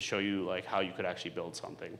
show you like how you could actually build something.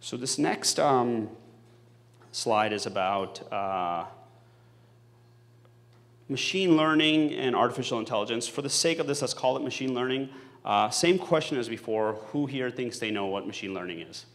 So this next um, slide is about uh, machine learning and artificial intelligence. For the sake of this, let's call it machine learning. Uh, same question as before, who here thinks they know what machine learning is?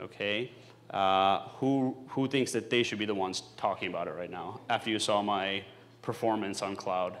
Okay. Uh, who, who thinks that they should be the ones talking about it right now after you saw my performance on cloud?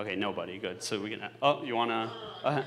Okay, nobody, good. So we can, oh, you wanna, uh,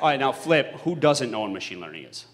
all right, now flip, who doesn't know what machine learning is?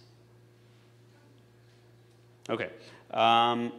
Okay, um,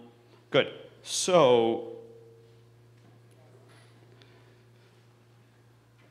good. So,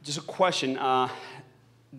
just a question, uh,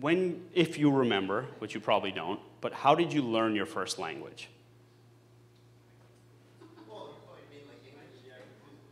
when, if you remember, which you probably don't, but how did you learn your first language?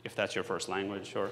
If that's your first language, sure.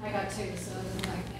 I got two, so it was like,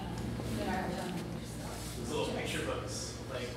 that I have done stuff. These little picture books, like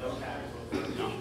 notepad. No.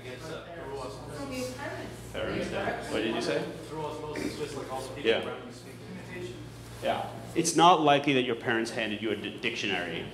Against uh, through us, From your parents. Parents, yeah. What did you say? through osmosis, just like all the people Yeah. around you speak imitation. Yeah. It's not likely that your parents handed you a dictionary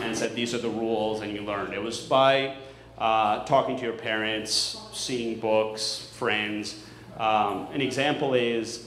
and said these are the rules and you learned. It was by uh, talking to your parents, seeing books, friends. Um, an example is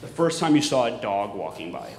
the first time you saw a dog walking by.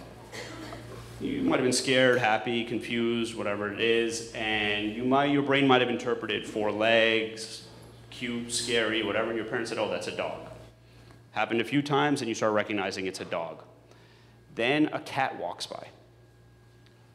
You might have been scared, happy, confused, whatever it is, and you might, your brain might have interpreted four legs, cute, scary, whatever, and your parents said, oh, that's a dog. Happened a few times, and you start recognizing it's a dog. Then a cat walks by.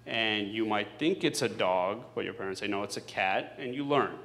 And you might think it's a dog, but your parents say, no, it's a cat, and you learn.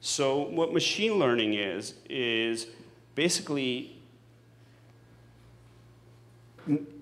So, what machine learning is, is basically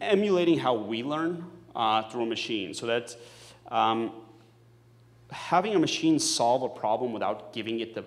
emulating how we learn uh, through a machine. So, that's um, having a machine solve a problem without giving it the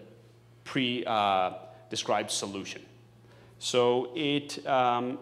pre uh, described solution. So, it, um,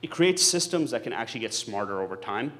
it creates systems that can actually get smarter over time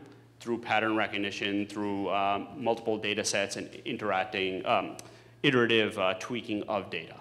through pattern recognition, through um, multiple data sets, and interacting, um, iterative uh, tweaking of data.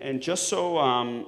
And just so um,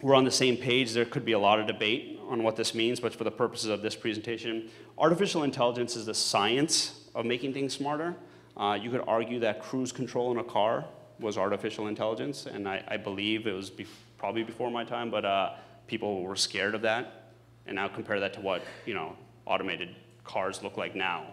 we're on the same page, there could be a lot of debate on what this means, but for the purposes of this presentation, artificial intelligence is the science of making things smarter. Uh, you could argue that cruise control in a car was artificial intelligence, and I, I believe it was be probably before my time, but uh, people were scared of that. And now compare that to what you know automated cars look like now.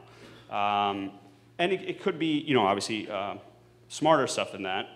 Um, and it, it, could be, you know, obviously uh, smarter stuff than that.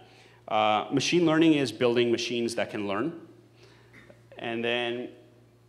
Uh, machine learning is building machines that can learn. And then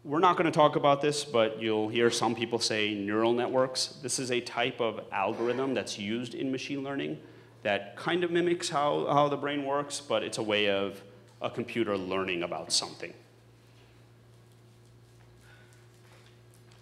we're not going to talk about this, but you'll hear some people say neural networks. This is a type of algorithm that's used in machine learning that kind of mimics how, how the brain works, but it's a way of a computer learning about something.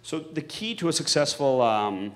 So the key to a successful um,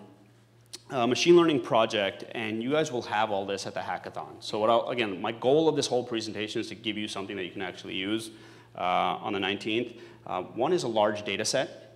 uh, machine learning project, and you guys will have all this at the hackathon. So what I'll, again, my goal of this whole presentation is to give you something that you can actually use uh, on the 19th. Uh, one is a large data set.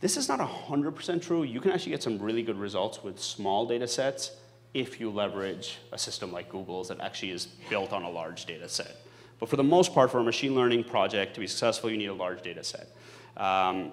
This is not 100% true. You can actually get some really good results with small data sets if you leverage a system like Google's that actually is built on a large data set. But for the most part, for a machine learning project to be successful, you need a large data set. Um,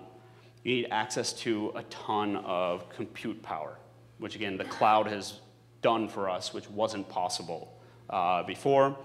you need access to a ton of compute power, which again, the cloud has done for us, which wasn't possible uh, before.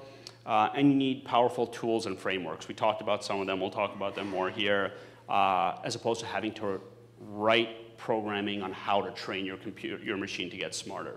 Uh, and you need powerful tools and frameworks. We talked about some of them, we'll talk about them more here, uh, as opposed to having to write programming on how to train your, computer, your machine to get smarter.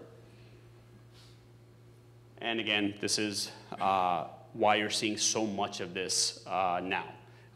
And again, this is uh, why you're seeing so much of this uh, now.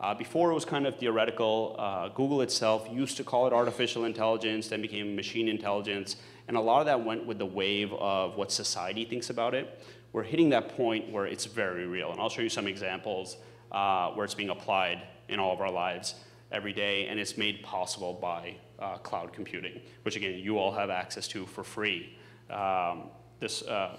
Uh, before it was kind of theoretical. Uh, Google itself used to call it artificial intelligence, then became machine intelligence, and a lot of that went with the wave of what society thinks about it. We're hitting that point where it's very real, and I'll show you some examples uh, where it's being applied in all of our lives every day, and it's made possible by uh, cloud computing, which again, you all have access to for free um, this, uh,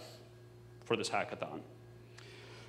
for this hackathon.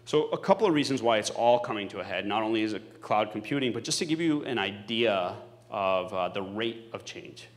So a couple of reasons why it's all coming to a head, not only is it cloud computing, but just to give you an idea of uh, the rate of change.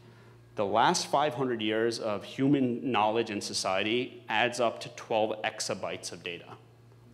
The last 500 years of human knowledge and society adds up to 12 exabytes of data.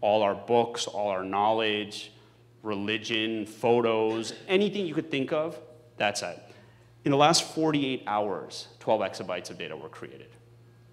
All our books, all our knowledge, religion, photos, anything you could think of, that's it. In the last 48 hours, 12 exabytes of data were created.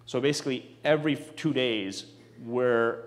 So basically, every two days, we're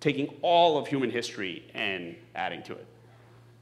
taking all of human history and adding to it.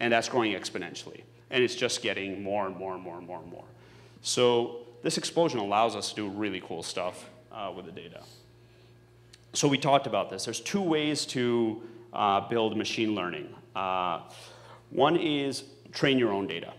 And that's growing exponentially. And it's just getting more and more and more and more and more. So this explosion allows us to do really cool stuff uh, with the data. So we talked about this. There's two ways to uh, build machine learning. Uh, one is train your own data.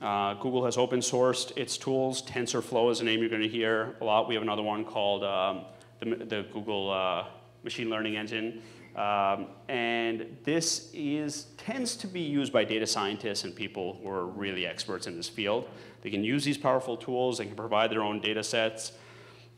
Uh, Google has open sourced its tools. TensorFlow is a name you're going to hear a lot. We have another one called um, the, the, Google uh, Machine Learning Engine. Um, and this is, tends to be used by data scientists and people who are really experts in this field. They can use these powerful tools, they can provide their own data sets,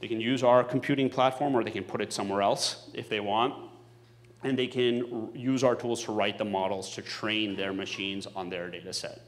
they can use our computing platform or they can put it somewhere else if they want. And they can use our tools to write the models to train their machines on their data set.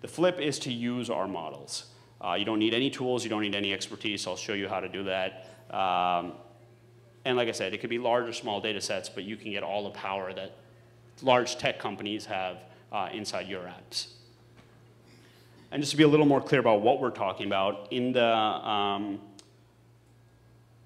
The flip is to use our models. Uh, you don't need any tools, you don't need any expertise. I'll show you how to do that. Um, and like I said, it could be large or small data sets, but you can get all the power that large tech companies have uh, inside your apps. And just to be a little more clear about what we're talking about, in the, um,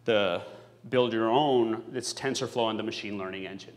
the build your own, it's TensorFlow and the machine learning engine.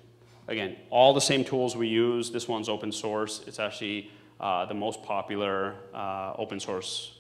Again, all the same tools we use. This one's open source. It's actually uh, the most popular uh, open source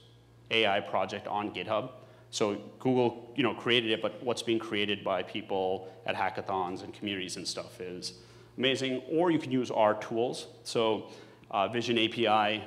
AI project on GitHub. So Google, you know, created it, but what's being created by people at hackathons and communities and stuff is amazing. Or you can use our tools. So uh, Vision API,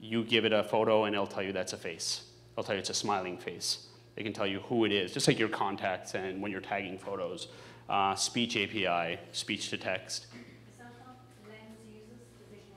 you give it a photo and it'll tell you that's a face. It'll tell you it's a smiling face. It can tell you who it is, just like your contacts and when you're tagging photos. Uh, speech API, speech to text. Is that what Lens uses, the Vision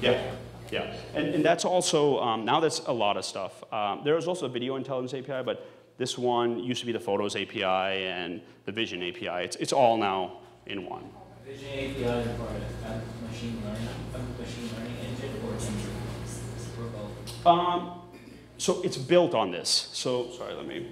API? Yeah. Yeah, and, and that's also, um, now that's a lot of stuff. Um, there is also a video intelligence API, but this one used to be the Photos API and the Vision API. It's, it's all now in one. Vision API is part of machine learning, machine learning engine or tensor or both? Um, so it's built on this. So, sorry, let me.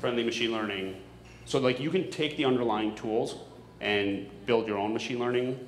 Friendly machine learning. So like you can take the underlying tools and build your own machine learning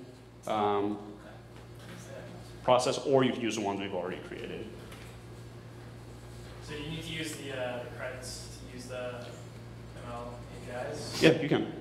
um, process, or you can use the ones we've already created. So you need to use the, uh, the credits to use the ML APIs? Yeah, you can.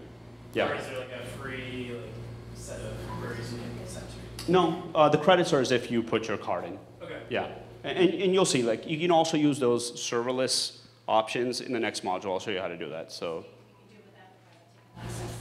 Yeah. Or is there like a free like set of queries you can send to? No, uh, the credits are as if you put your card in. Okay. Yeah, and, and you'll see, like, you can also use those serverless options in the next module. I'll show you how to do that, so. Do with that, access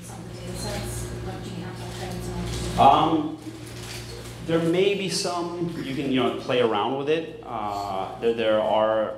some of the data sets, what do you have to credits on? Um, there may be some, you can, you know, play around with it. Uh, there, there are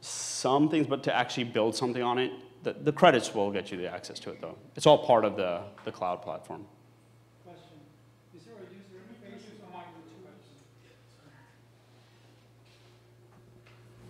some things, but to actually build something on it, the, the credits will get you the access to it, though. It's all part of the, the cloud platform. Question, is there a user interface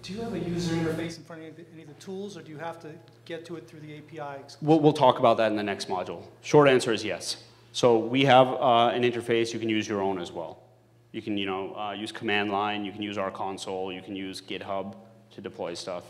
Do you have a user interface in front of any of the- any of the tools, or do you have to get to it through the API? We'll, we'll talk about that in the next module. Short answer is yes. So we have uh, an interface, you can use your own as well. You can, you know, uh, use command line, you can use our console, you can use GitHub to deploy stuff.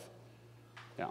Yeah.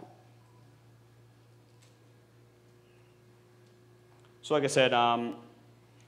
So like I said, um,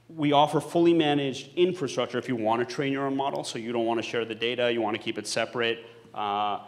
we offer fully managed infrastructure if you want to train your own model, so you don't want to share the data, you want to keep it separate. Uh,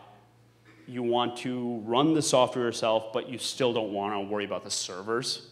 you want to run the software yourself, but you still don't want to worry about the servers.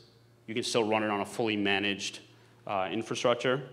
You can still run it on a fully managed uh, infrastructure.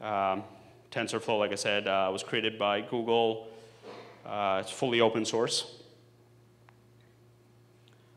Um, TensorFlow, like I said, uh, was created by Google. Uh, it's fully open source.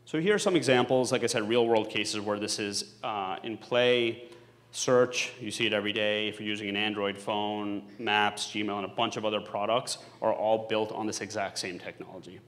So here are some examples, like I said, real world cases where this is uh, in play. Search, you see it every day. If you're using an Android phone, Maps, Gmail, and a bunch of other products are all built on this exact same technology.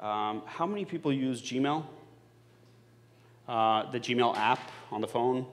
Um, how many people use Gmail? Uh, the Gmail app on the phone?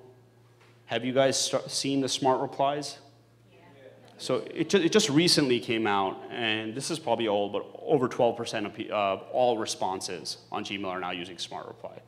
Have you guys start, seen the smart replies? So it, ju- it just recently came out, and this is probably old, but over 12% of pe- uh, all responses on Gmail are now using smart reply.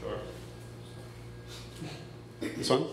Sure. This one? What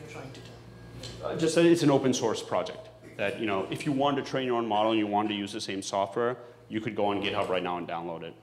you're trying to tell? Uh, just that it's an open source project. That you know, if you wanted to train your own model and you wanted to use the same software, you could go on GitHub right now and download it.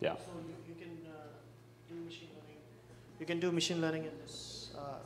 Yeah. So you, you can uh, do machine learning, you can do machine learning in this, uh,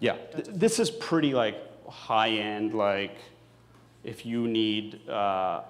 Yeah, th- this is pretty like high end, like if you need, uh,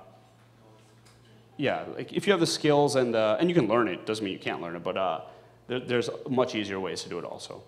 yeah, like if you have the skills and the, and you can learn it, doesn't mean you can't learn it, but uh, there, there's much easier ways to do it also.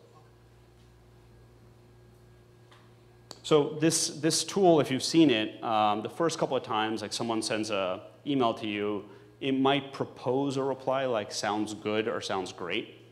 So this, this tool, if you've seen it, um, the first couple of times, like someone sends a email to you, it might propose a reply like sounds good or sounds great,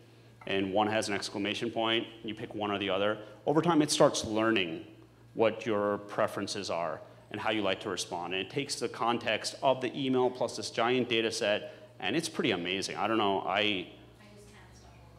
and one has an exclamation point, you pick one or the other. Over time, it starts learning what your preferences are and how you like to respond. And it takes the context of the email plus this giant data set, and it's pretty amazing. I don't know, I, I just can't stop all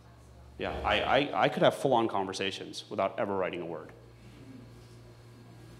yeah, I, I, I could have full-on conversations without ever writing a word.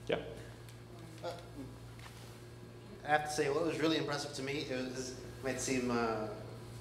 Yeah. I have to say, what was really impressive to me, it was, it might seem uh,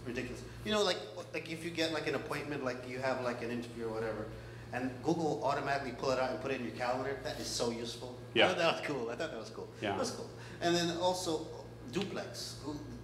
ridiculous. You know, like, like if you get like an appointment, like you have like an interview or whatever, and Google automatically pull it out and put it in your calendar, that is so useful. Yeah. I thought that was cool. I thought that was cool. Yeah. That was cool. And then also Duplex,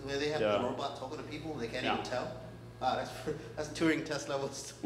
where they have Yeah. the robot talking to people, they can't Yeah. even tell. Ah, that's, that's Turing test levels.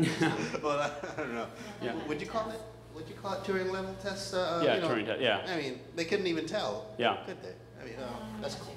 well, I, I don't know. Yeah. Would you call it, would you call it Turing level tests? Uh, Yeah, you know, Turing test, yeah. I mean, they couldn't even tell. Yeah. Could they? I mean, uh, that's cool.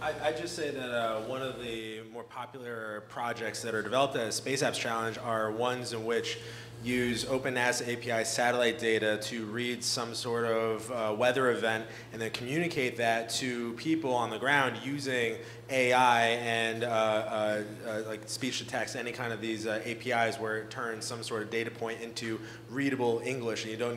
I, I just say that uh, one of the more popular projects that are developed as Space Apps Challenge are ones in which use OpenNASA API satellite data to read some sort of uh, weather event and then communicate that to people on the ground using AI and uh, uh, uh, like speech to text, any kind of these uh, APIs where it turns some sort of data point into readable English and you don't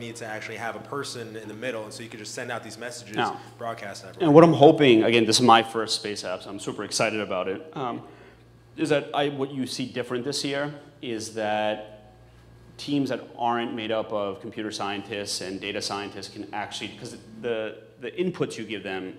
need to actually have a person in the middle and so you can just send out these messages, No. broadcast everywhere. And what I'm hoping, again, this is my first space app, so I'm super excited about it. Um, is that I, what you see different this year is that teams that aren't made up of computer scientists and data scientists can actually, because the, the inputs you give them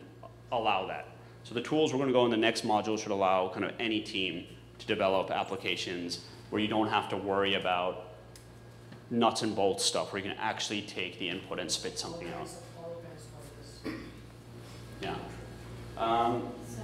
allow that. So the tools we're going to go in the next module should allow kind of any team to develop applications where you don't have to worry about nuts and bolts stuff, where you can actually take the input and spit something out. Yeah. Um, So,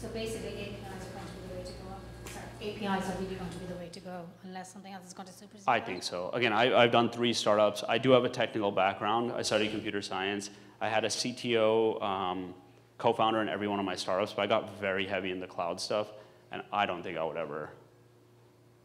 so basically APIs are going to be the way to go. Sorry, APIs are really going to be the way to go unless something else is going to supersede. I think so. Again, I, I've done three startups. I do have a technical background. I studied computer science. I had a CTO um, co-founder in every one of my startups, but I got very heavy in the cloud stuff, and I don't think I would ever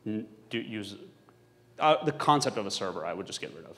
n- do, use uh, the concept of a server. I would just get rid of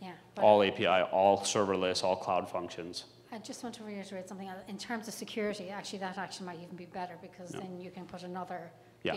Yeah. all API, all serverless, all cloud functions. I just want to reiterate something. else. In terms of security, actually, that action might even be better because Yeah. then you can put another Yeah.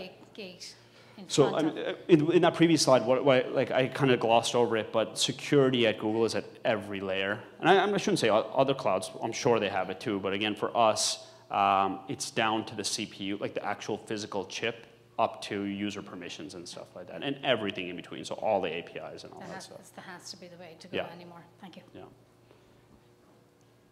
So I mean, in, in that previous slide, what, what, like I kind of glossed over it, but security at Google is at every layer. And I, I shouldn't say other clouds. I'm sure they have it too. But again, for us, um, it's down to the CPU, like the actual physical chip, up to user permissions and stuff like that, and everything in between. So all the APIs and all That that has, stuff. that has to be the way to go Yeah. anymore. Thank you. Yeah.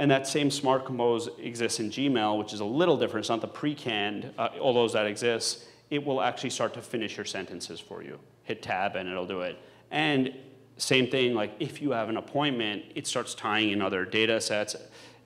And that same Smart Compose exists in Gmail, which is a little different. It's not the pre-canned, uh, all those that exist. It will actually start to finish your sentences for you. Hit tab and it'll do it. And same thing, like if you have an appointment, it starts tying in other data sets.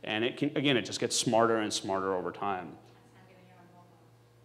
And it can, again, it just gets smarter and smarter over time.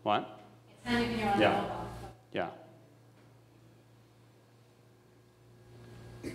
What? It's handy when you're on Yeah. Yeah.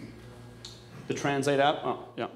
The Translate app, oh, yeah.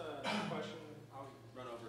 Uh, have a question, I'll run over.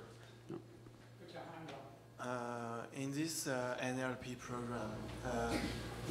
Uh, in this uh, NLP program, uh,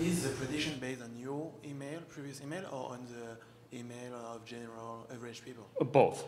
is the prediction based on your email, previous email, or on the email of general average people? Both,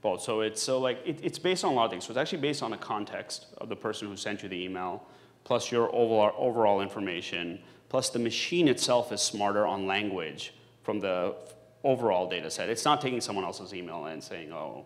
both. So it's so like it, it's based on a lot of things. So it's actually based on the context of the person who sent you the email, plus your overall overall information, plus the machine itself is smarter on language from the overall data set. It's not taking someone else's email and saying, oh,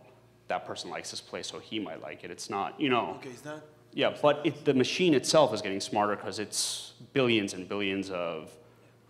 that person likes this place, so he might like it. It's not, you know. Okay, it's not. Yeah, but it, the machine itself is getting smarter because it's billions and billions of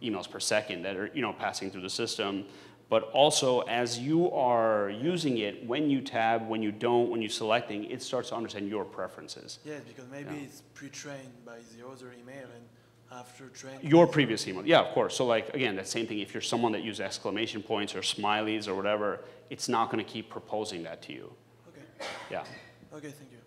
emails per second that are you know passing through the system. But also, as you are using it, when you tab, when you don't, when you're selecting, it starts to understand your preferences. Yes, because maybe Yeah. it's pre-trained by the other email, and after training? Your previous email, yeah, of course. So like, again, that same thing, if you're someone that uses exclamation points or smileys or whatever, it's not gonna keep proposing that to you. Okay, Yeah. okay, thank you.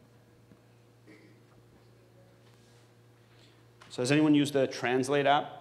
So has anyone used the Translate app?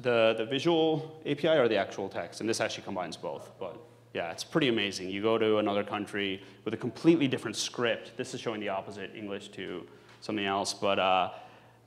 The, the visual API or the actual text? And this actually combines both, but yeah, it's pretty amazing. You go to another country with a completely different script. This is showing the opposite English to something else, but uh,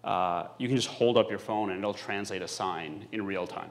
uh, you can just hold up your phone and it'll translate a sign in real time,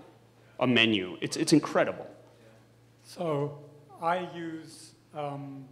a menu. It's, it's incredible. So I use um,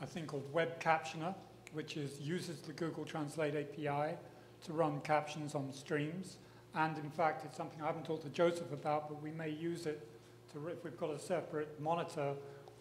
a thing called Web Captioner, which is uses the Google Translate API to run captions on streams. And in fact, it's something I haven't talked to Joseph about, but we may use it to, if we've got a separate monitor,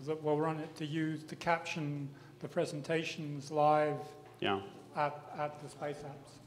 that we'll run it to use to caption the presentations live Yeah. at, at the Space Apps.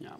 Yeah.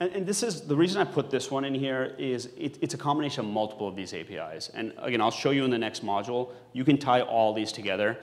And, and this is, the reason I put this one in here is it, it's a combination of multiple of these APIs. And again, I'll show you in the next module. You can tie all these together,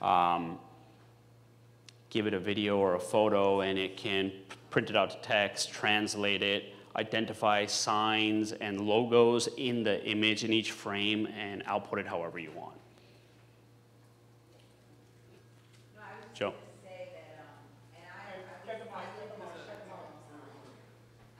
um, give it a video or a photo, and it can print it out to text, translate it, identify signs and logos in the image in each frame, and output it however you want.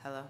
Hello.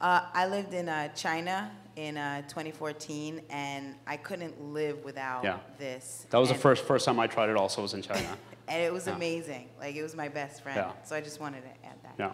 Uh, I lived in uh, China in uh, 2014, and I couldn't live without Yeah. this. That was the first, first time I tried it also was in China. And it was Yeah. amazing. Like, it was my best friend. Yeah. So I just wanted to add that. Yeah.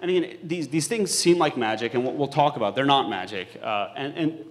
And again, these, these things seem like magic, and what we'll talk about, they're not magic. Uh, and, and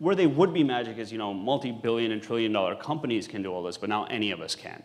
where they would be magic is, you know, multi-billion and trillion dollar companies can do all this, but now any of us can.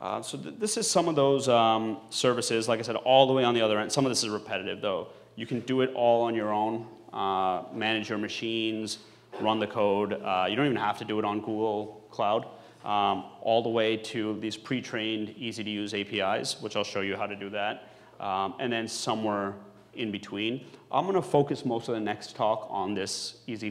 Uh, so th- this is some of those um, services, like I said, all the way on the other end. Some of this is repetitive, though. You can do it all on your own, uh, manage your machines, run the code. Uh, you don't even have to do it on Google Cloud. Um, all the way to these pre-trained, easy-to-use APIs, which I'll show you how to do that, um, and then somewhere in between. I'm going to focus most of the next talk on this easy,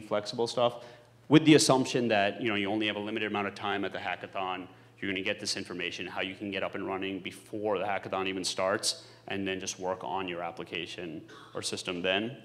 flexible stuff, with the assumption that you know you only have a limited amount of time at the hackathon. You're going to get this information, how you can get up and running before the hackathon even starts, and then just work on your application or system then.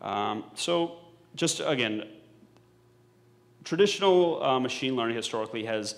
Um, so just again, traditional uh, machine learning historically has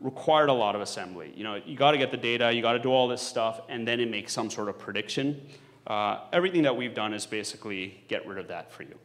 required a lot of assembly. You know, you got to get the data, you got to do all this stuff, and then it makes some sort of prediction. Uh, everything that we've done is basically get rid of that for you.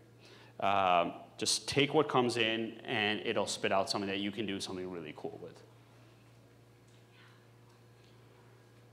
Um, just take what comes in, and it'll spit out something that you can do something really cool with.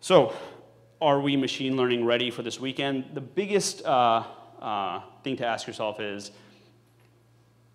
So, are we machine learning ready for this weekend? The biggest uh, uh, thing to ask yourself is,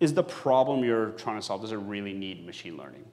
is the problem you're trying to solve, does it really need machine learning?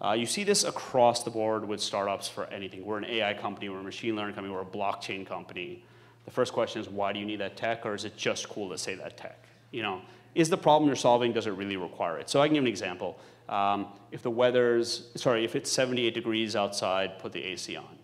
Uh, you see this across the board with startups for anything. We're an AI company, we're a machine learning company, we're a blockchain company. The first question is, why do you need that tech, or is it just cool to say that tech? You know, is the problem you're solving, does it really require it? So I can give an example. Um, if the weather's, sorry, if it's 78 degrees outside, put the AC on.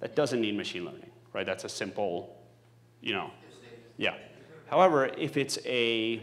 That doesn't need machine learning, right? That's a simple, you know, yeah. However, if it's a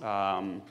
um,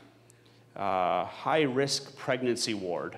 uh, high-risk pregnancy ward,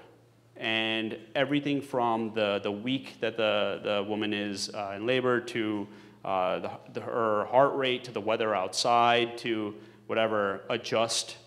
and everything from the, the week that the, the woman is uh, in labor to uh, the, the, her heart rate to the weather outside to whatever, adjust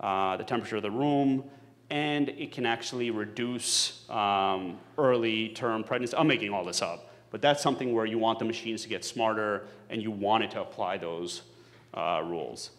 uh, the temperature of the room, and it can actually reduce um, early term pregnancy. I'm making all this up, but that's something where you want the machines to get smarter and you want it to apply those uh, rules.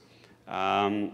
Um,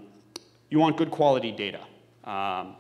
you want good quality data. Um,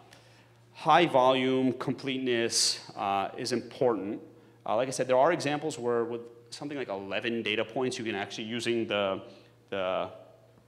high volume, completeness uh, is important. Uh, like I said, there are examples where with something like 11 data points, you can actually, using the, the,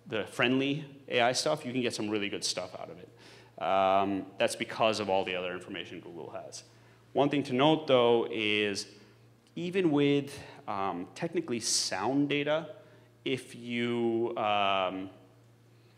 the friendly AI stuff, you can get some really good stuff out of it. Um, that's because of all the other information Google has. One thing to note, though, is even with um, technically sound data, if you um,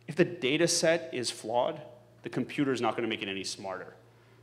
if the data set is flawed, the computer is not going to make it any smarter.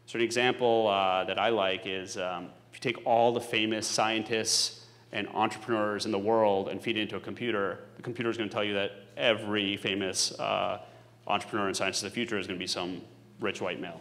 So an example uh, that I like is um, if you take all the famous scientists and entrepreneurs in the world and feed it into a computer, the computer is going to tell you that every famous uh, entrepreneur and scientist of the future is going to be some rich white male.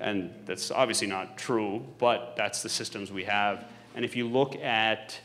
And that's obviously not true, but that's the systems we have. And if you look at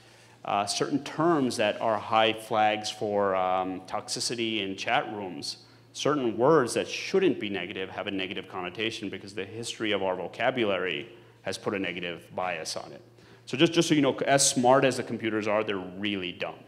uh, certain terms that are high flags for um, toxicity in chat rooms, certain words that shouldn't be negative have a negative connotation because the history of our vocabulary has put a negative bias on it. So just, just so you know, as smart as the computers are, they're really dumb.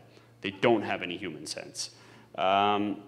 They don't have any human sense. Um,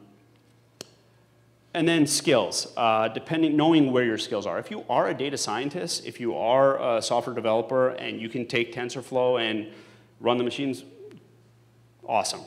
and then skills, uh, depending, knowing where your skills are. If you are a data scientist, if you are a software developer and you can take TensorFlow and run the machines, awesome.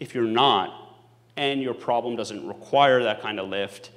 If you're not, and your problem doesn't require that kind of lift,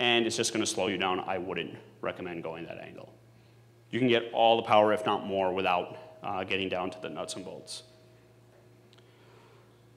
and it's just gonna slow you down, I wouldn't recommend going that angle. You can get all the power, if not more, without uh, getting down to the nuts and bolts.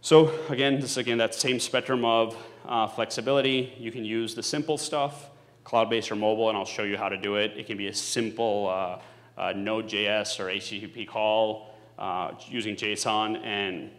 So again, this is again that same spectrum of uh, flexibility. You can use the simple stuff, cloud-based or mobile, and I'll show you how to do it. It can be a simple uh, uh, Node.js or HTTP call uh, using JSON, and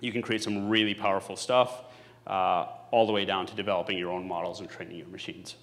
you can create some really powerful stuff uh, all the way down to developing your own models and training your machines.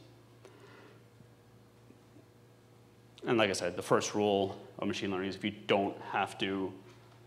And like I said, the first rule of machine learning is if you don't have to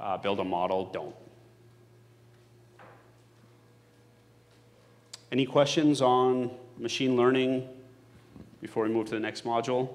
uh, build a model, don't. Any questions on machine learning before we move to the next module?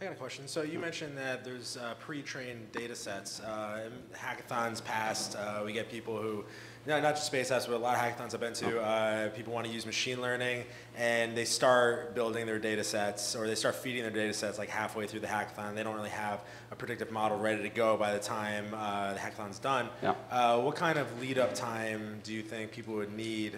I got a question. So you mentioned that there's uh, pre-trained data sets. Uh, hackathons past, uh, we get people who no, not just space apps, but a lot of hackathons I've been to, uh, people want to use machine learning, and they start building their data sets, or they start feeding their data sets like halfway through the hackathon. They don't really have a predictive model ready to go by the time uh, the hackathon's done. Yeah. Uh, what kind of lead-up time do you think people would need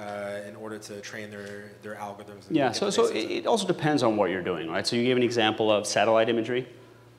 uh, in order to train their, their algorithms? Yeah, so, so it, it also depends on what you're doing, right? So you gave an example of satellite imagery.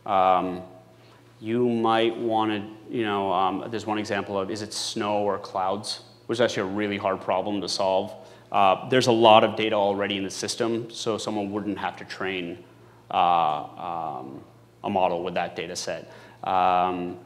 Um, you might want to, you know, um, there's one example of is it snow or clouds, which is actually a really hard problem to solve. Uh, there's a lot of data already in the system, so someone wouldn't have to train uh, um, a model with that data set. Um,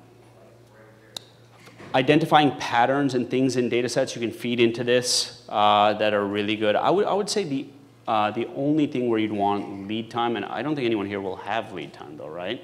identifying patterns and things in data sets you can feed into this uh, that are really good. I would, I would say the, uh, the only thing where you'd want lead time, and I don't think anyone here will have lead time though, right?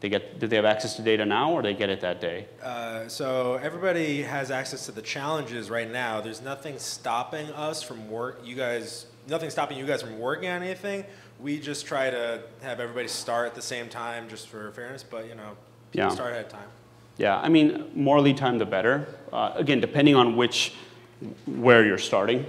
They get, do they have access to data now or they get it that day? Uh, so everybody has access to the challenges right now. There's nothing stopping us from work. You guys, nothing stopping you guys from working on anything. We just try to have everybody start at the same time, just for fairness. But you know, Yeah. start ahead of time. Yeah, I mean, more lead time, the better. Uh, again, depending on which, where you're starting.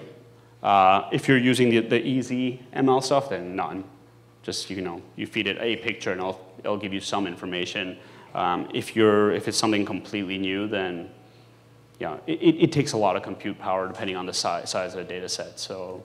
Uh, if you're using the, the easy ML stuff, then none. Just, you know, you feed it a picture and it'll, it'll give you some information. Um, if, you're, if it's something completely new, then yeah, it, it, takes a lot of compute power depending on the size, size of the data set. So,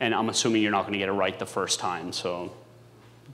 and I'm assuming you're not going to get it right the first time, so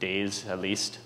days at least.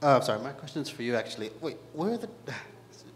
Uh, sorry, my question's for you actually. Wait, where are the,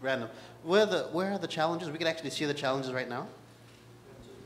random, where are the, where are the challenges? We can actually see the challenges right now?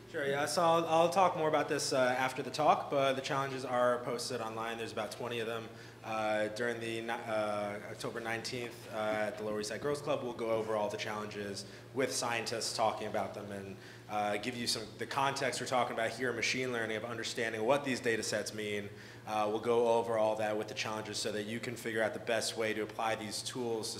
Sure, yeah, so I'll, I'll talk more about this uh, after the talk, but the challenges are posted online. There's about 20 of them. Uh, during the uh, October 19th uh, at the Lower East Side Girls Club, we'll go over all the challenges with scientists talking about them and uh, give you some the context we're talking about here in machine learning of understanding what these data sets mean. Uh, we'll go over all that with the challenges so that you can figure out the best way to apply these tools to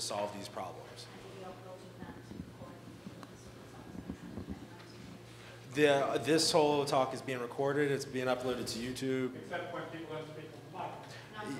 solve these problems. The, uh, this whole talk is being recorded. It's being uploaded to YouTube. Except when people don't speak on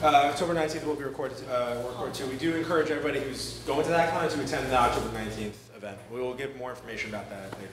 the. Uh, October 19th will be recorded, uh, recorded too. We do encourage everybody who's going to that con to attend the October 19th event. We will give more information about that later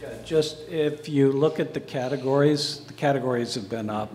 though. Yeah, just if you look at the categories, the categories have been up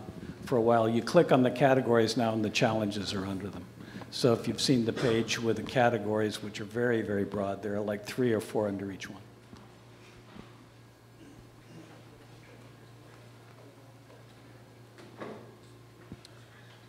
for a while. You click on the categories now and the challenges are under them. So if you've seen the page with the categories, which are very, very broad, there are like three or four under each one.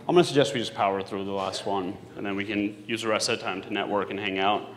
I'm going to suggest we just power through the last one, and then we can use the rest of the time to network and hang out.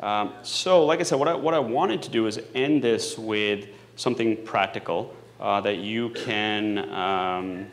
Um, so, like I said, what I, what I wanted to do is end this with something practical uh, that you can um,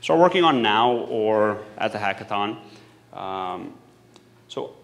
start working on now or at the hackathon. Um, so,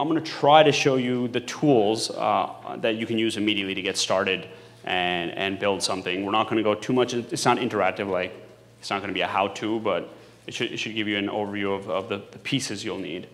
I'm going to try to show you the tools uh, that you can use immediately to get started and, and build something. We're not going to go too much, it's not interactive, like, it's not going to be a how-to, but it should, it should give you an overview of, of the, the pieces you'll need.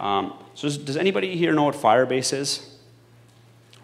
Um, so does, does anybody here know what Firebase is?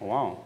Oh, wow.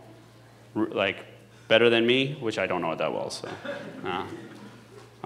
R- like, better than me, which I don't know it that well, so.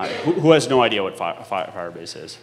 right, who, who has no idea what Fi- Fi- Firebase is?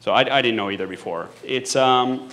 So I, I didn't know either before. It's, um,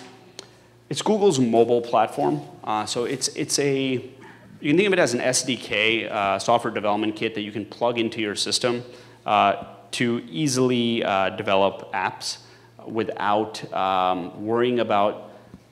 it's Google's mobile platform. Uh, so it's, it's a, you can think of it as an SDK, uh, software development kit that you can plug into your system uh, to easily uh, develop apps without um, worrying about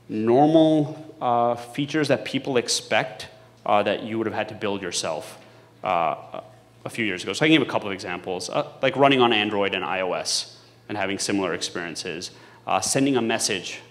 normal uh, features that people expect uh, that you would have had to build yourself a few years ago. So I can give a couple of examples, like running on Android and iOS and having similar experiences, uh, sending a message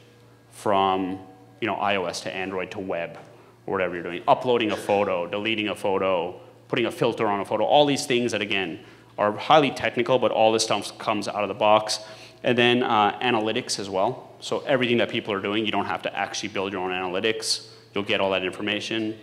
from you know, iOS to Android to web, or whatever you're doing, uploading a photo, deleting a photo, putting a filter on a photo, all these things that, again, are highly technical, but all this stuff comes out of the box. And then uh, analytics as well. So everything that people are doing, you don't have to actually build your own analytics. You'll get all that information.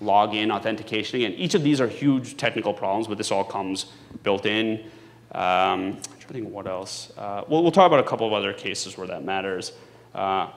Login, authentication. Again, each of these are huge technical problems, but this all comes built in. Um, I'm trying to think what else. Uh, we'll, we'll talk about a couple of other cases where that matters. Uh,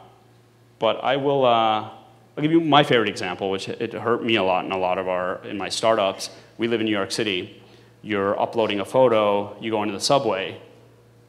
but I will, uh, I'll give you my favorite example, which it hurt me a lot in a lot of our, in my startups. We live in New York City. You're uploading a photo, you go into the subway,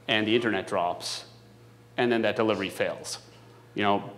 and the internet drops, and then that delivery fails. You know,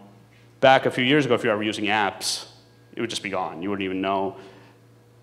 back a few years ago, if you were using apps, it would just be gone. You wouldn't even know.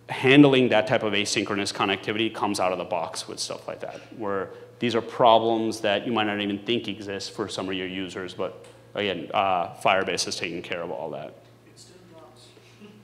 Handling that type of asynchronous connectivity comes out of the box with stuff like that, where these are problems that you might not even think exist for some of your users, but again, uh, Firebase is taking care of all that. It still drops.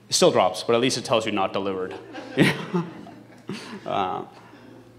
It still drops, but at least it tells you not delivered. uh,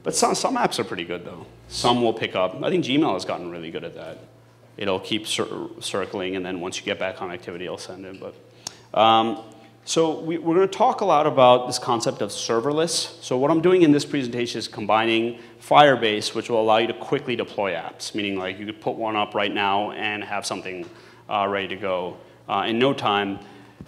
but some, some apps are pretty good, though. Some will pick up. I think Gmail has gotten really good at that. It'll keep cir- circling, and then once you get back on activity, it'll send it. But um, so we, we're going to talk a lot about this concept of serverless. So what I'm doing in this presentation is combining Firebase, which will allow you to quickly deploy apps, meaning like you could put one up right now and have something uh, ready to go uh, in no time.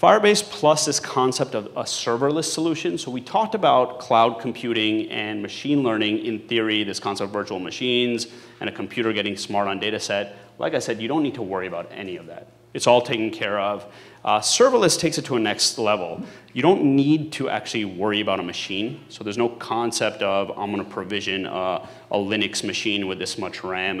Firebase plus this concept of a serverless solution. So we talked about cloud computing and machine learning in theory, this concept of virtual machines and a computer getting smart on data set. Like I said, you don't need to worry about any of that. It's all taken care of. Uh, serverless takes it to a next level. You don't need to actually worry about a machine. So there's no concept of I'm going to provision a, a, Linux machine with this much RAM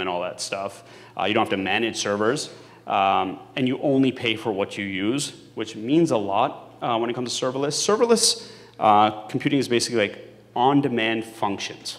and all that stuff. Uh, you don't have to manage servers. Um, and you only pay for what you use, which means a lot uh, when it comes to serverless. Serverless uh, computing is basically like on-demand functions.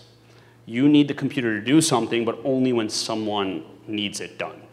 You need the computer to do something, but only when someone needs it done.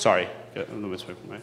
Sorry, a little bit from right.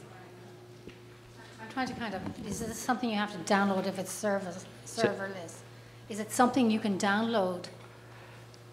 I'm trying to kind of, is this something you have to download if it's serverless? serverless? Is it something you can download?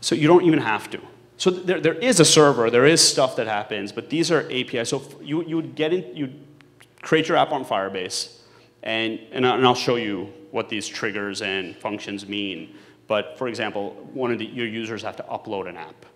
So you don't even have to. So there, there is a server, there is stuff that happens, but these are APIs. So you, you would get in, you create your app on Firebase, and, and I'll show you what these triggers and functions mean. But for example, one of the, your users have to upload an app,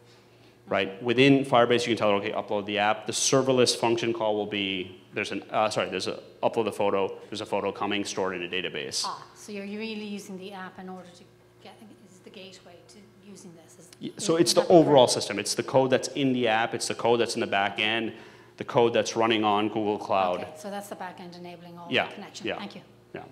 right? Within Firebase, you can tell it, okay, upload the app. The serverless function call will be, there's an, uh, sorry, there's a, upload the photo, there's a photo coming, stored in a database. Ah, so you're really using the app in order to get, is the gateway to using this? Is, So it's the overall system. It's the code that's in the app, it's the code that's in the back end, the code that's running on Google Cloud. Okay, so that's the back end enabling all Yeah, the connection. yeah. Thank you. Yeah.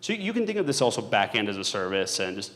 So you can think of this also back end as a service and just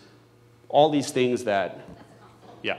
all these things that, yeah.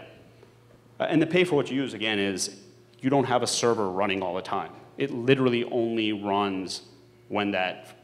Uh, And the pay for what you use, again, is you don't have a server running all the time. It literally only runs when that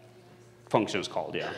function is called, yeah.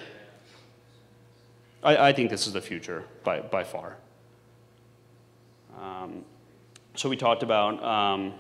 I, I think this is the future by, by far. Um, so we talked about um,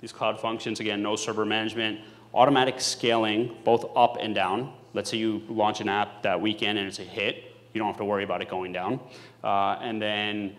these cloud functions, again, no server management, automatic scaling, both up and down. Let's say you launch an app that weekend and it's a hit, you don't have to worry about it going down. Uh, and then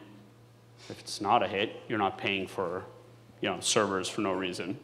if it's not a hit, you're not paying for you know, servers for no reason.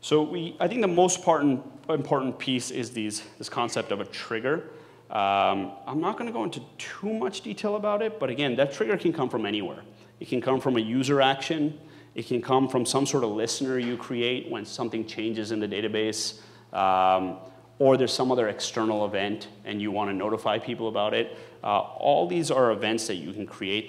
So we, I think the most important, important piece is these, this concept of a trigger. Um, I'm not going to go into too much detail about it, but again, that trigger can come from anywhere. It can come from a user action. It can come from some sort of listener you create when something changes in the database. Um, or there's some other external event and you want to notify people about it. Uh, all these are events that you can create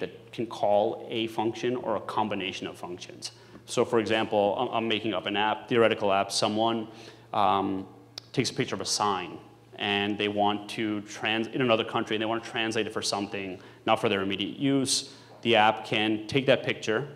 that can call a function or a combination of functions. So for example, I'm, making up an app, theoretical app, someone um, takes a picture of a sign and they want to trans in another country and they want to translate it for something, not for their immediate use. The app can take that picture,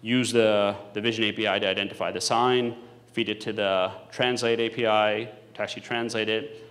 use the, the Vision API to identify the sign, feed it to the Translate API to actually translate it,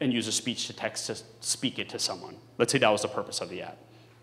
and use a speech to text to speak it to someone. Let's say that was the purpose of the app.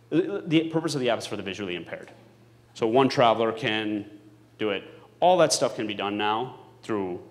The purpose of the app is for the visually impaired. So one traveler can do it. All that stuff can be done now through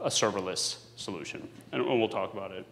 a serverless solution, and and we'll talk about it.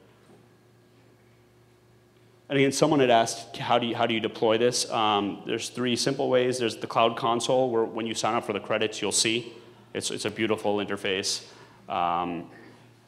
And again, someone had asked, how do you, how do you deploy this? Um, there's three simple ways. There's the cloud console, where when you sign up for the credits, you'll see. It's, it's a beautiful interface. Um,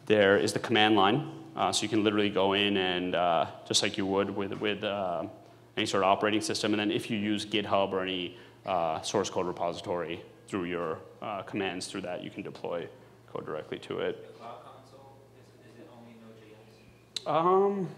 there is the command line, uh, so you can literally go in and, uh, just like you would with, with uh, any sort of operating system, and then if you use GitHub or any uh, source code repository through your uh, commands through that, you can deploy code directly to it. The cloud console, is, is it? Um,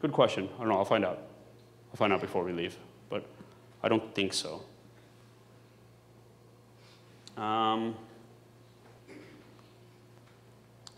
good question. I don't know. I'll find out. I'll find out before we leave, but I don't think so. Um,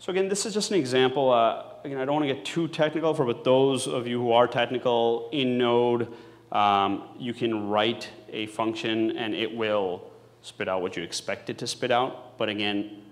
so again, this is just an example. Uh, again, I don't want to get too technical for, but those of you who are technical in Node, um, you can write a function and it will spit out what you expect it to spit out. But again,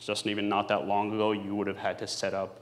just even not that long ago, you would have had to set up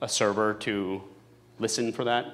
a server to listen for that.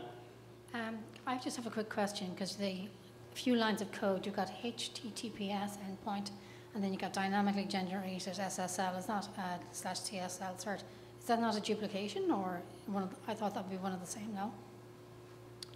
Um, I just have a quick question, because the few lines of code, you've got HTTPS endpoint, and then you've got dynamically generated SSL, is not uh, slash TSL cert. Is that not a duplication, or one of, I thought that would be one of the same, no?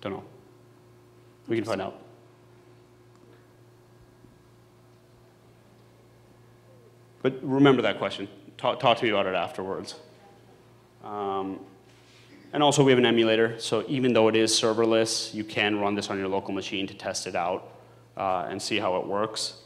Don't know. We can find out. But remember that question. Talk, talk to me about it afterwards. Um, and also, we have an emulator, so even though it is serverless, you can run this on your local machine to test it out uh, and see how it works.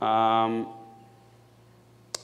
Um,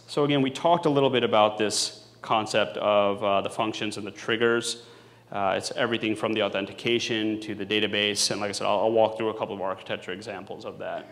so again, we talked a little bit about this concept of uh, the functions and the triggers. Uh, it's everything from the authentication to the database, and like I said, I'll, I'll walk through a couple of architecture examples of that.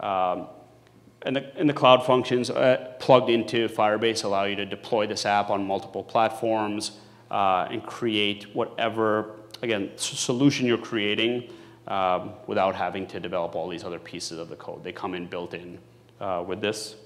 Um, and, the, and the cloud functions uh, plugged into Firebase allow you to deploy this app on multiple platforms uh, and create whatever, again, solution you're creating um, without having to develop all these other pieces of the code. They come in built in uh, with this.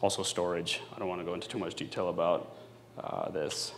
Also storage. I don't want to go into too much detail about uh, this.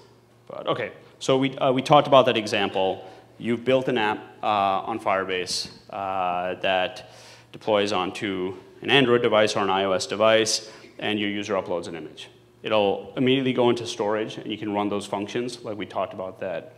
But okay, so we, uh, we talked about that example. You've built an app uh, on Firebase uh, that deploys onto an Android device or an iOS device, and your user uploads an image. It'll immediately go into storage, and you can run those functions, like we talked about that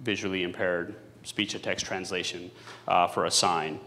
visually impaired speech-to-text translation uh, for a sign.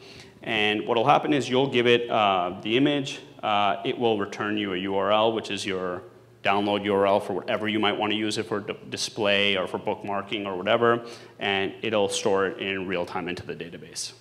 And what will happen is you'll give it uh, the image, uh, it will return you a URL, which is your download URL for whatever you might want to use it for display or for bookmarking or whatever, and it'll store it in real time into the database.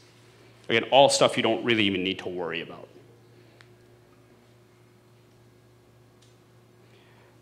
Again, all stuff you don't really even need to worry about.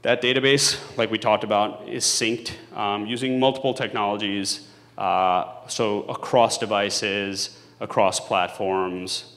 That database, like we talked about, is synced um, using multiple technologies, uh, so across devices, across platforms,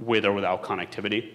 with or without connectivity.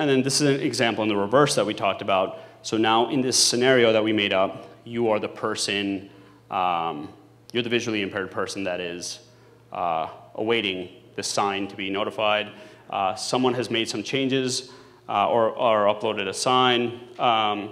And then this is an example in the reverse that we talked about. So now in this scenario that we made up, you are the person, um, you're the visually impaired person that is uh, awaiting the sign to be notified. Uh, someone has made some changes uh, or, or, uploaded a sign, um,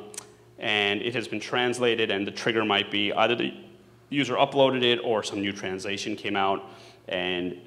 and it has been translated, and the trigger might be either the user uploaded it or some new translation came out, and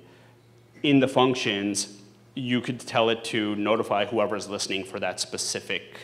in the functions, you could tell it to notify whoever's listening for that specific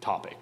topic.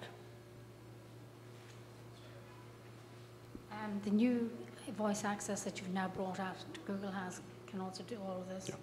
Um, the new voice access that you've now brought out, to Google has, can also do all of this? Yeah.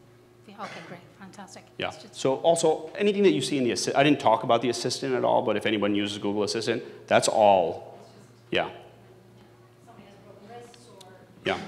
Okay, great, fantastic. Yeah. So also, anything that you see in the assistant, I didn't talk about the assistant at all, but if anyone uses Google Assistant, that's all, yeah. Yeah,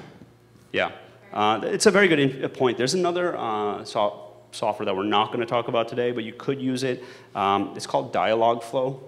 yeah. Uh, it's a very good point. There's another, uh, so software that we're not going to talk about today, but you could use it. Um, it's called Dialogflow.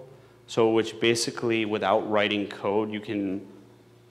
So, which basically, without writing code, you can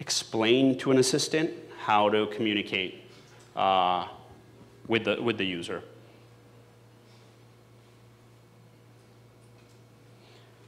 explain to an assistant how to communicate uh, with, the, with the user.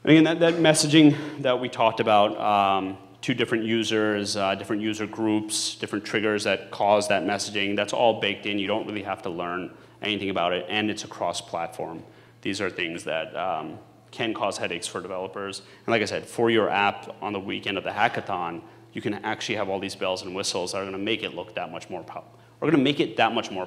And again, that, that messaging that we talked about, um, two different users, uh, different user groups, different triggers that cause that messaging, that's all baked in. You don't really have to learn anything about it, and it's across platform. These are things that um, can cause headaches for developers. And like I said, for your app on the weekend of the hackathon, you can actually have all these bells and whistles that are going to make it look that much more powerful. We're going to make it that much more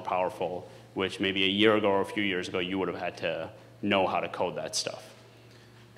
powerful, which maybe a year ago or a few years ago you would have had to know how to code that stuff.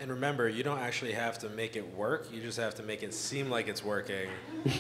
And remember, you don't actually have to make it work. You just have to make it seem like it's working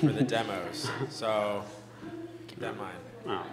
for the demos. So keep that in mind. Oh. Wow.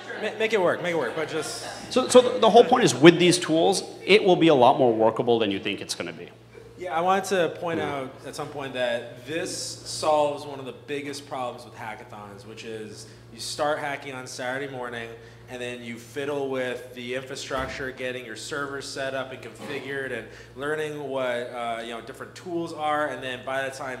Make it work, make it work, but just So, so the- the whole point is with these tools, it will be a lot more workable than you think it's going to be. Yeah, I wanted to point out at some point that this solves one of the biggest problems with hackathons, which is you start hacking on Saturday morning and then you fiddle with the infrastructure, getting your servers set up and configured and learning what uh, you know different tools are, and then by the time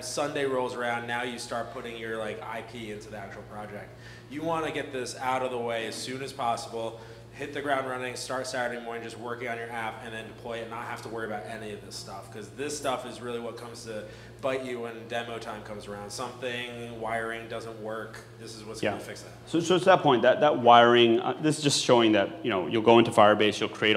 Sunday rolls around, now you start putting your like IP into the actual project. You want to get this out of the way as soon as possible hit the ground running, start Saturday morning just working on your app, and then deploy it, not have to worry about any of this stuff. Because this stuff is really what comes to bite you when demo time comes around. Something, wiring doesn't work. This is what's Yeah. going to fix that. So, so it's that point, that, that wiring, uh, this is just showing that, you know, you'll go into Firebase, you'll create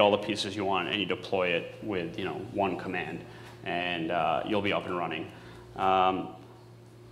all the pieces you want, and you deploy it with, you know, one command, and uh, you'll be up and running. Um,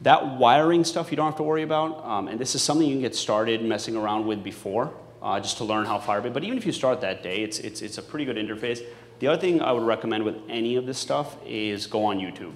that wiring stuff you don't have to worry about, um, and this is something you can get started messing around with before, uh, just to learn how Firebase, but even if you start that day, it's, it's, it's a pretty good interface. The other thing I would recommend with any of this stuff is go on YouTube.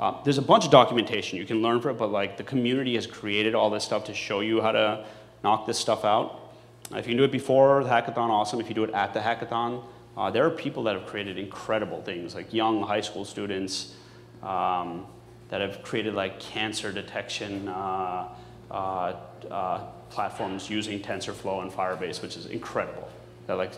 Uh, there's a bunch of documentation you can learn from it, but like the community has created all this stuff to show you how to knock this stuff out. If you can do it before the hackathon, awesome. If you do it at the hackathon, uh, there are people that have created incredible things, like young high school students um, that have created like cancer detection uh, uh, uh, platforms using TensorFlow and Firebase, which is incredible. That like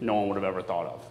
no one would have ever thought of.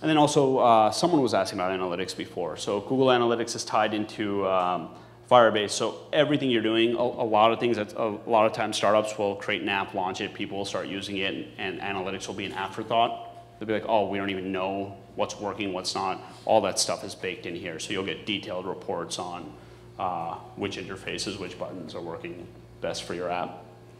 And then also, uh, someone was asking about analytics before. So Google Analytics is tied into um, Firebase. So everything you're doing, a, a lot of things, that, a lot of times startups will create an app, launch it, people will start using it, and, and analytics will be an afterthought. They'll be like, oh, we don't even know what's working, what's not. All that stuff is baked in here. So you'll get detailed reports on uh, which interfaces, which buttons are working best for your app.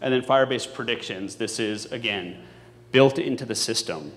And then Firebase predictions. This is, again, built into the system.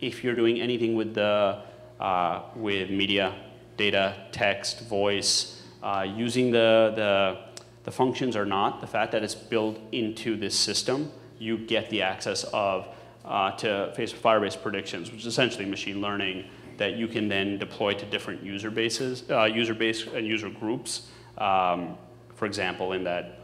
If you're doing anything with the uh, with media, data, text, voice, uh, using the, the the functions or not, the fact that it's built into this system, you get the access of uh, to Facebook Firebase predictions, which is essentially machine learning that you can then deploy to different user bases, uh, user base and user groups. Um, for example, in that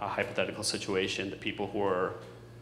hypothetical situation, the people who are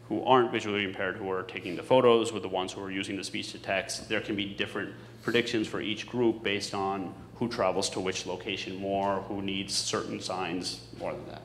who aren't visually impaired who are taking the photos with the ones who are using the speech to text, there can be different predictions for each group based on who travels to which location more, who needs certain signs more than that.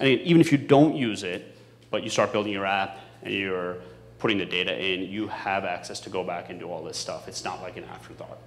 And even if you don't use it, but you start building your app and you're putting the data in, you have access to go back and do all this stuff. It's not like an afterthought.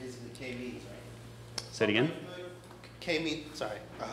Basically K-means, right? Say it again? K-mean, sorry. Uh,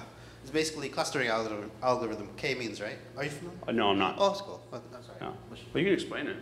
it's basically clustering algorithm, algorithm, K-means, right? Are you familiar? Uh, no, I'm not. Oh, it's cool. Oh, I'm sorry. No. But you can explain it.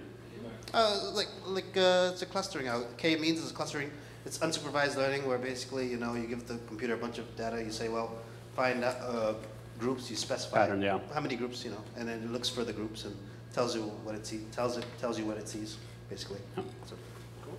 Uh, like, like uh, it's a clustering. K-means is clustering. It's unsupervised learning where basically, you know, you give the computer a bunch of data, you say, well, find uh, groups, you specify Pattern, yeah. how many groups, you know, and then it looks for the groups and tells you what it sees, tells it, tells you what it sees, basically. Yeah. So, cool.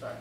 Sorry.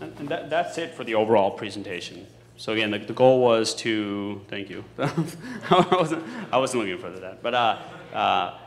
And, and that, that's it for the overall presentation. So again, the, the goal was to, thank you. I, wasn't, I wasn't looking for that. But uh, uh,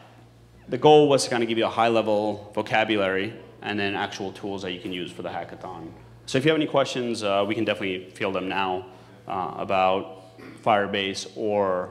the goal was to kind of give you a high level vocabulary and then actual tools that you can use for the hackathon. So if you have any questions, uh, we can definitely field them now uh, about Firebase or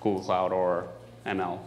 Google Cloud or ML.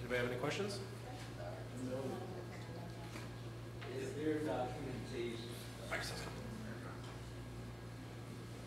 Anybody have any questions? Is there documentation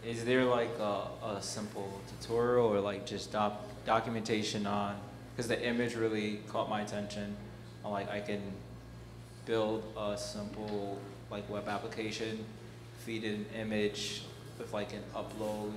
is there like a, a simple tutorial or like just doc, documentation on, because the image really caught my attention, on like I can build a simple like web application, feed an image with like an upload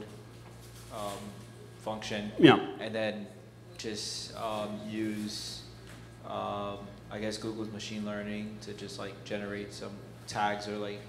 um, function. Yeah. And then just um, use, um, I guess Google's machine learning to just like generate some tags or like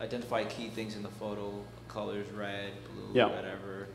identify key things in the photo, colors red, blue, Yeah. whatever.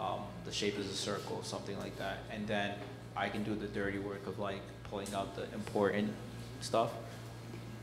Um, the shape is a circle, something like that. And then I can do the dirty work of like pulling out the important stuff.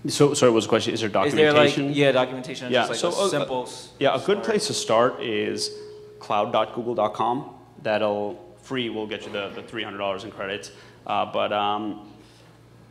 So, sorry, what was the question? Is there documentation? like, yeah, documentation, Yeah, like so, uh, a simple. Yeah, a good place to start is cloud.google.com. That'll free will get you the, the $300 in credits. Uh, but um,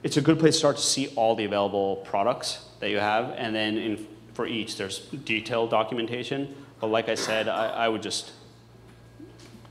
it's a good place to start to see all the available products that you have. And then in, for each, there's detailed documentation. But like I said, I, I would just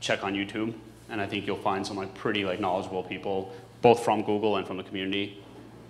check on YouTube. And I think you'll find some like pretty like knowledgeable people, both from Google and from the community,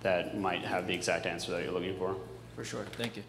that might have the exact answer that you're looking for. For sure, thank you.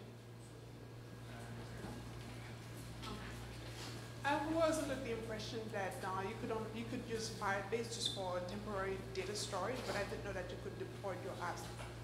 I was under the impression that uh, you could only, you could use Firebase just for temporary data storage, but I didn't know that you could deploy your apps.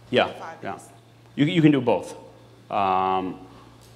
Yeah, yeah. You, you can do both. Um,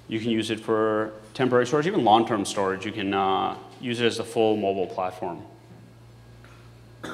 you can use it for temporary storage, even long-term storage. You can uh, use it as the full mobile platform. I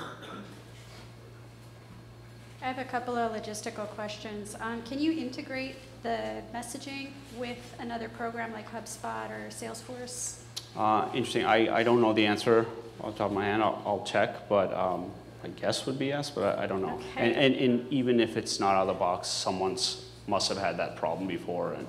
have a couple of logistical questions. Um, can you integrate the messaging with another program like HubSpot or Salesforce? Uh, interesting. I, I don't know the answer off the top of my head. I'll, I'll check, but um, I guess would be yes, but I, I don't know. Okay. And, and, and even if it's not out of the box, someone's must have had that problem before. And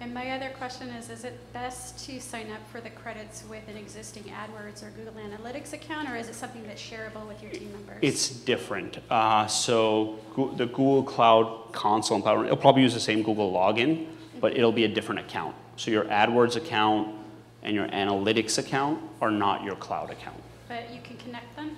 And my other question is, is it best to sign up for the credits with an existing AdWords or Google Analytics account, or is it something that's shareable with your team members? It's different. Uh, so the Google Cloud Console it'll probably use the same Google login, but it'll be a different account. So your AdWords account and your Analytics account are not your cloud account. But you can connect them?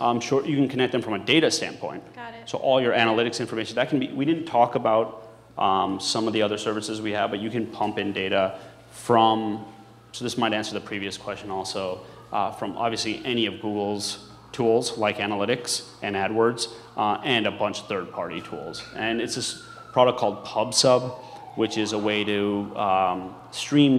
I'm sure you can connect them from a data standpoint. Got it. So all your analytics information, that can be, we didn't talk about um, some of the other services we have, but you can pump in data from, so this might answer the previous question also, uh, from obviously any of Google's tools like Analytics and AdWords, uh, and a bunch of third-party tools. And it's this product called PubSub, which is a way to um, stream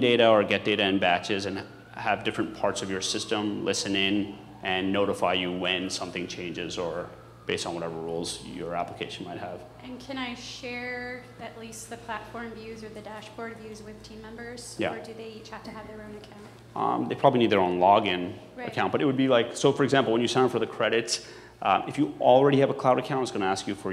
data or get data in batches and have different parts of your system listen in and notify you when something changes or based on whatever rules your application might have. And can I share at least the platform views or the dashboard views with team members? Yeah. Or do they each have to have their own account? Um, they probably need their own login Right. account, but it would be like, so for example, when you sign up for the credits, uh, if you already have a cloud account, it's going to ask you for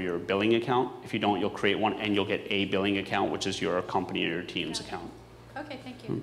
your billing account. If you don't, you'll create one and you'll get a billing account, which is your company or your team's account. Okay, thank Hmm. you.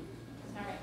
Sorry.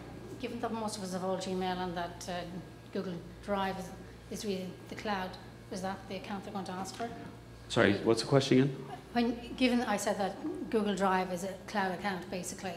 Given that most of us have all Gmail and that uh, Google Drive is, is really the cloud, is that the account they're going to ask for? Sorry, what's the question again? When, given I said that Google Drive is a cloud account, basically,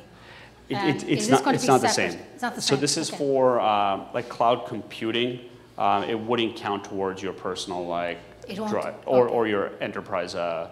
It, um, it, is it's not, it's not the same. It's not the So this is okay. for uh, like cloud computing. Uh, it wouldn't count towards your personal like drive or, Okay. or your enterprise uh,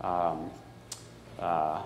um, uh,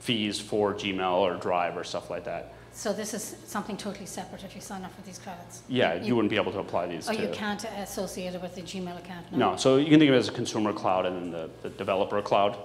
fees for Gmail or Drive or stuff like that. So this is something totally separate if you sign up for these credits? Yeah, you wouldn't be able to apply these Oh, to. you can't associate it with the Gmail account? No, No, so you can think of it as a consumer cloud and then the, the developer cloud.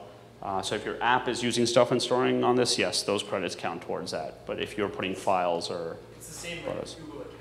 Uh, so if your app is using stuff and storing on this, yes, those credits count towards that. But if you're putting files or It's the same What like is? Google account,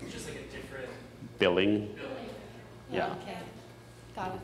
it's just like a different billing, billing. yeah. Okay, got it,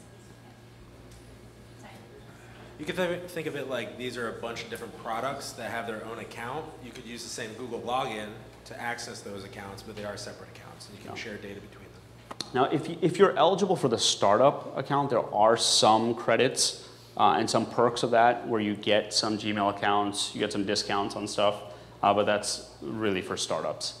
You could th- think of it like these are a bunch of different products that have their own account. You could use the same Google login to access those accounts, but they are separate accounts, and you can share data between them. Now, if, you, if you're eligible for the startup account, there are some credits uh, and some perks of that where you get some Gmail accounts, you get some discounts on stuff, uh, but that's really for startups.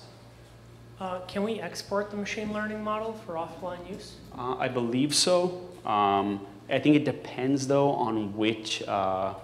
Uh, Can we export the machine learning model for offline use? Uh, I believe so. Um, I think it depends though on which uh,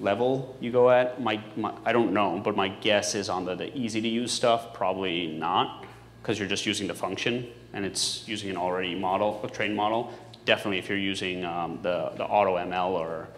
level you go at. My, my, I don't know, but my guess is on the, the easy to use stuff, probably not, because you're just using the function and it's using an already model, a trained model. Definitely if you're using um, the, the auto ML or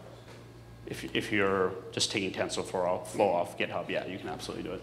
if, if you're just taking TensorFlow off, flow off GitHub, yeah, you can absolutely do it.